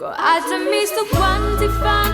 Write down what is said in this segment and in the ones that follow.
ก็อาจจะมีสักวันที่ฝัน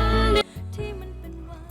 ที่มันเป็นวัน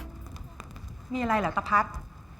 มีอะไรเหรอตาพัด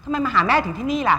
ทำไมมาหาแม่ถึงที่นี่ล่ะ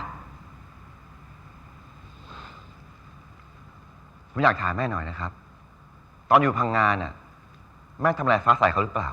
ผมอยากถามแม่หน่อยนะครับ ตอนอยู่พังงานน่ะ แม่ทำอะไรฟ้าใสเขาหรือเปล่า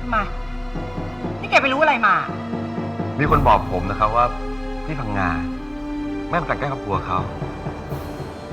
ทำไม นี่แกไปรู้อะไรมา มีคนบอกผมนะครับว่าที่พังงาน แม่มากลันแกล้งครอบครัวเขา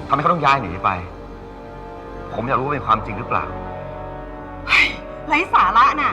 ทำให้เขาต้องย้ายหนีไป ผมอยากรู้ว่าเป็นความจริงหรือเปล่า ไร้สาระน่ะ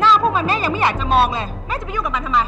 หน้าพวกมันแม่ยังไม่อยากจะมองเลย แม่จะไปยุ่งกับมันทำไม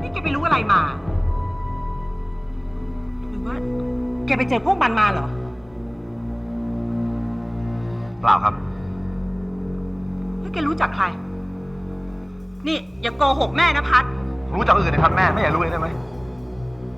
นี่แกไปรู้อะไรมา หรือว่าแกไปเจอพวกมันมาเหรอ เปล่าครับ แล้วแกรู้จักใคร นี่อย่าโกหกแม่นะพัด ผมรู้จักอื่นนะครับแม่ ไม่อยากรู้เลยได้ไหม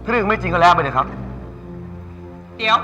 ถ้าเรื่องไม่จริงก็แล้วไปเลยครับ เดี๋ยว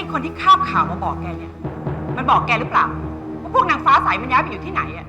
อ้คนที่คาบข่าวมาบอกแกเนี่ย มันบอกแกหรือเปล่าว่าพวกนางฟ้าใสมันย้ายไปอยู่ที่ไหนอะ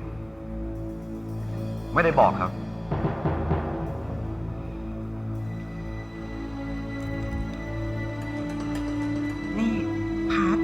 ไม่ได้บอกครับ นี่พัด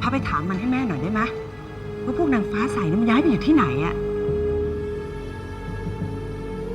พาไปถามมันให้แม่หน่อยได้ไหมว่าพวกนางฟ้าใสนั้นมันย้ายไปอยู่ที่ไหนอะ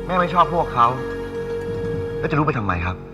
แม่ไม่ชอบพวกเขา แล้วจะรู้ไปทำไมครับ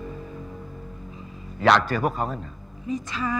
อยากเจอพวกเขากันนะไม่ใช่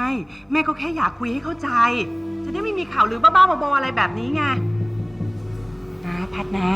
แม่ก็แค่อยากคุยให้เข้าใจ จะได้ไม่มีข่าวหรือบ้าๆบอๆอะไรแบบนี้ไงนะพัดนะ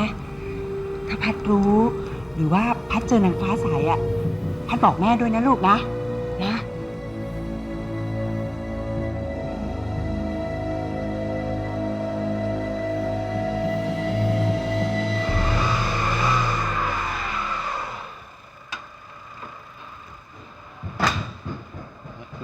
ถ้าพัดรู้ หรือว่าพัดเจอนางฟ้าใสอะพัดบอกแม่ด้วยนะลูกนะ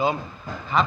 นะลมครับ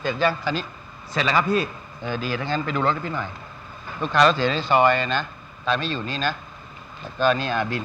เสร็จยังคันนี้เสร็จแล้วครับพี่ เออดีถ้างั้นไปดูรถให้พี่หน่อย ลูกค้ารถเสียในซอยนะตายไม่อยู่นี่นะ แล้วก็นี่อะบิน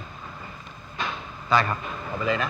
ได้ครับเอาไปเลยนะ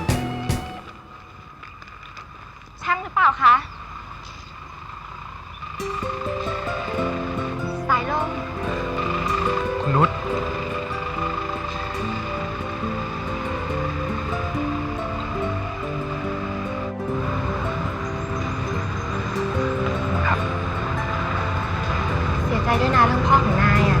ใจด้วยนะเรื่องพ่อของนายอะ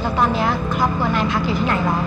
แล้วตอนเนี้ยครอบครัวนายพักอยู่ที่ไหนหรอ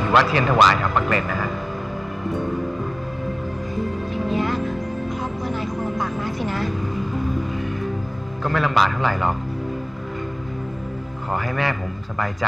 อยู่วัดเทียนถวายแถวปักเกร็ดนะฮะ อย่างเงี้ยครอบครัวนายคงลำบากมากสินะ ก็ไม่ลำบากเท่าไหร่หรอก ขอให้แม่ผมสบายใจ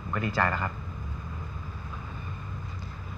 ผมก็ดีใจแล้วครับ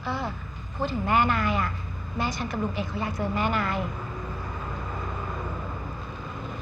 เออ พูดถึงแม่นายอะแม่ฉันกับลุงเอกเขาอยากเจอแม่นาย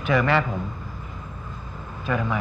เจอแม่ผม เจอทำไม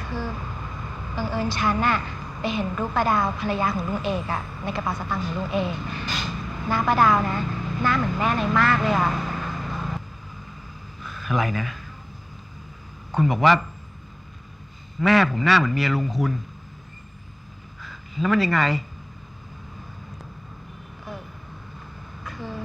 คือบังเอิญฉันน่ะไปเห็นรูปป้าดาวภรรยาของลุงเอกอะในกระเป๋าสตางค์ของลุงเอก หน้าป้าดาวนะ หน้าเหมือนแม่นายมากเลยอะอะไรนะ คุณบอกว่า แม่ผมหน้าเหมือนเมียลุงคุณ แล้วมันยังไง เออคือ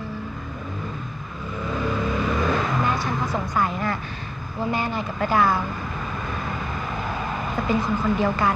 แม่ฉันก็สงสัยน่ะ ว่าแม่นายกับป้าดาว จะเป็นคนคนเดียวกัน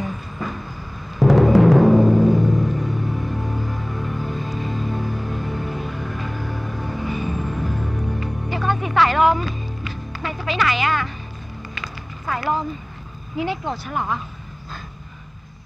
เดี๋ยวก่อนสิสายลม นายจะไปไหนอะสายลม นี่นายโกรธฉันเหรอ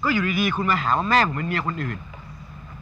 ก็อยู่ดีๆ คุณมาหาว่าแม่ผมเป็นเมียคนอื่น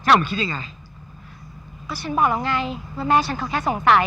ใช่ผมคิดยังไง ก็ฉันบอกแล้วไง ว่าแม่ฉันเขาแค่สงสัย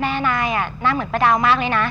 แม่นายอะหน้าเหมือนป้าดาวมากเลยนะ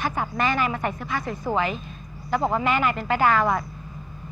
ถ้าจับแม่นายมาใส่เสื้อผ้าสวยๆ แล้วบอกว่าแม่นายเป็นป้าดาวอะ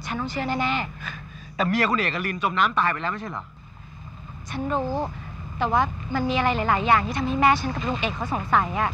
ฉันต้องเชื่อแน่แต่เมียคุณเอกลินจมน้ำตายไปแล้วไม่ใช่เหรอ ๆ ฉันรู้ แต่ว่ามันมีอะไรหลาย ๆ อย่างที่ทำให้แม่ฉันกับลุงเอกเขาสงสัยอะ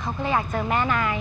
เขาก็เลยอยากเจอแม่นาย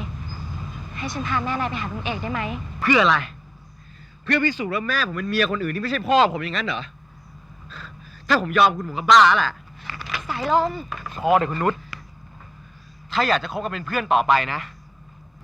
ให้ฉันพาแม่นายไปหาลุงเอกได้ไหม เพื่ออะไร เพื่อพิสูจน์ว่าแม่ผมเป็นเมียคนอื่นที่ไม่ใช่พ่อผมอย่างนั้นเหรอ ถ้าผมยอมคุณผมก็บ้าแล้วแหละ สายลม พอเดี๋ยวคุณนุช ถ้าอยากจะคบกันเป็นเพื่อนต่อไปนะ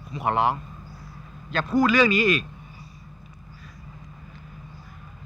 ผมขอร้อง อย่าพูดเรื่องนี้อีก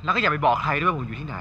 แล้วก็อย่าไปบอกใครด้วยว่าผมอยู่ที่ไหน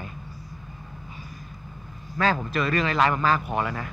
แม่ผมเจอเรื่องร้ายๆมามากพอแล้วนะ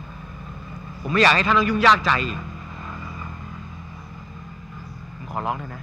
ผมไม่อยากให้ท่านต้องยุ่งยากใจอีก ผมขอร้องเถอะนะ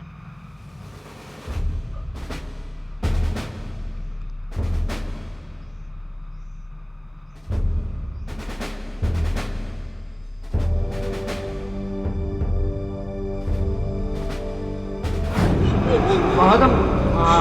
หมอต้องพา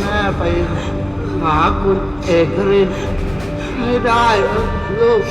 แม่ไปหาคุณเอกรินให้ได้ลูก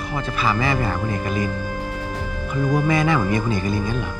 พ่อจะพาแม่ไปหาคุณเอกลินเขารู้ว่าแม่หน้าเหมือนเมียคุณเอกลินงั้นเหรอ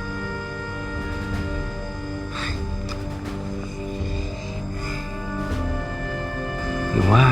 หรือว่า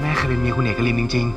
แม่เคยเป็นเมียคุณเอกลินจริง ๆ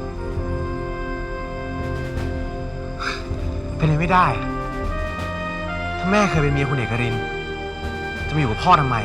เป็นไปไม่ได้ แม่เคยเป็นเมียคุณเอกลิน จะมาอยู่กับพ่อทำไม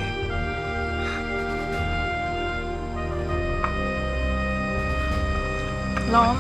ลม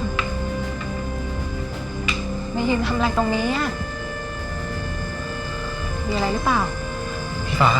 มายืนทำอะไรตรงนี้อะมีอะไรหรือเปล่า พี่ฟ้า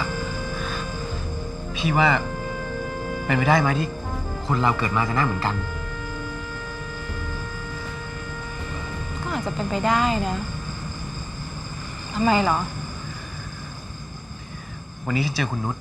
พี่ว่า เป็นไปได้ไหมที่ คนเราเกิดมาจะหน้าเหมือนกัน ก็อาจจะเป็นไปได้นะ ทำไมเหรอ วันนี้ฉันเจอคุณนุช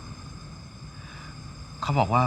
เขาบอกว่า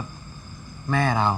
แม่เรา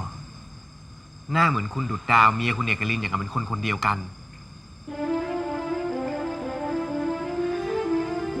หน้าเหมือนคุณดุดดาว เมียคุณเอกลินอย่างกับเป็นคนคนเดียวกัน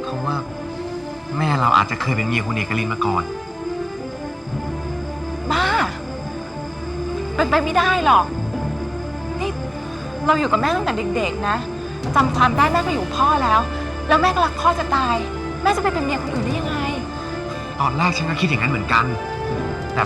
เขาว่าแม่เราอาจจะเคยเป็นเมียคุณเอกลินมาก่อน บ้า เป็นไปไม่ได้หรอก นี่ เราอยู่กับแม่ตั้งแต่เด็ก ๆ นะจำความได้แม่ก็อยู่กับพ่อแล้ว แล้วแม่ก็รักพ่อจะตาย แม่จะไปเป็นเมียคนอื่นได้ยังไง ตอนแรกฉันก็คิดอย่างนั้นเหมือนกัน แต่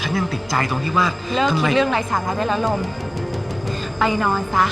ฉันยังติดใจตรงที่ว่าเลิกทำคิไมดเรื่องไร้สาระได้แล้วลม ไปนอนซะ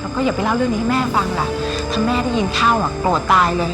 แล้วก็อย่าไปเล่าเรื่องนี้ให้แม่ฟังล่ะ ถ้าแม่ได้ยินเข้าอะโกรธตายเลย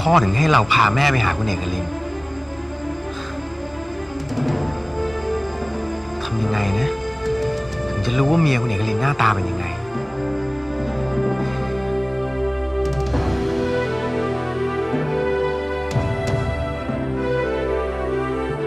พ่อถึงให้เราพาแม่ไปหาคุณเอกลินทำยังไงนะ ถึงจะรู้ว่าเมียคุณเอกลินหน้าตาเป็นยังไง